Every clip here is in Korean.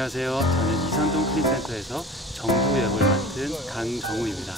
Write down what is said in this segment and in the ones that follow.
안녕하세요. 저는 이선동 클린센터에서 정두 역을 맡은 강정우입니다.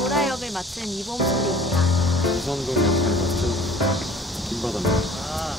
보라 역을 맡은 이범솔입니다. 이선동 역할 맡은 김바다입니다.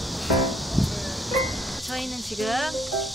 저희는 지금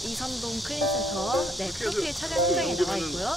이선동 클린센터 네, 프로필 촬영 현장에 나와 있고요.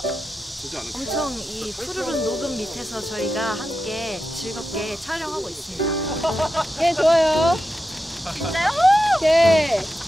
엄청 이 푸르른 녹음 밑에서 저희가 함께 즐겁게 촬영하고 있습니다. 네, 좋아요. 진짜요? 네.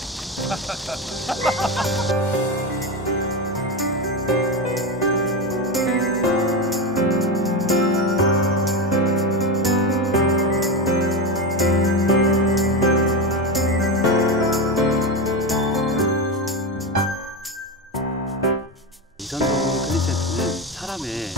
이선동 클린센터는 사람의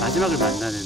마지막을 만나는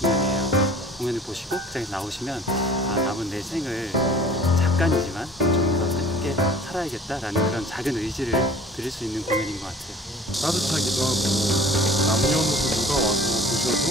공연이에요. 공연을 보시고 극장에 나오시면 아, 남은 내 생을 잠깐이지만 좀 더 뜻있게 살아야겠다라는 그런 작은 의지를 드릴 수 있는 공연인 것 같아요. 따뜻하기도 하고 남녀노소 누가 와서 보셔도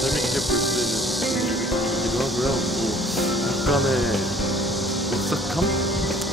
재밌게 볼 수 있는 작품이기도 하고요. 또 약간의 오싹함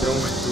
이런 것도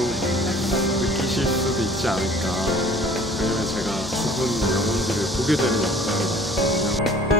느끼실 수도 있지 않을까. 왜냐면 제가 죽은 영혼들을 보게 되는 맡거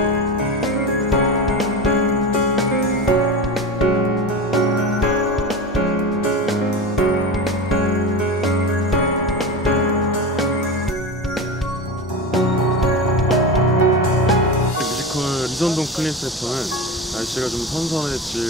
이선동 클린센터는 날씨가 좀 선선해질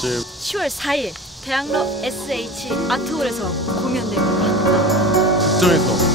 쯤 10월 4일 대학로 SH 아트홀에서 공연됩니다. 극장에서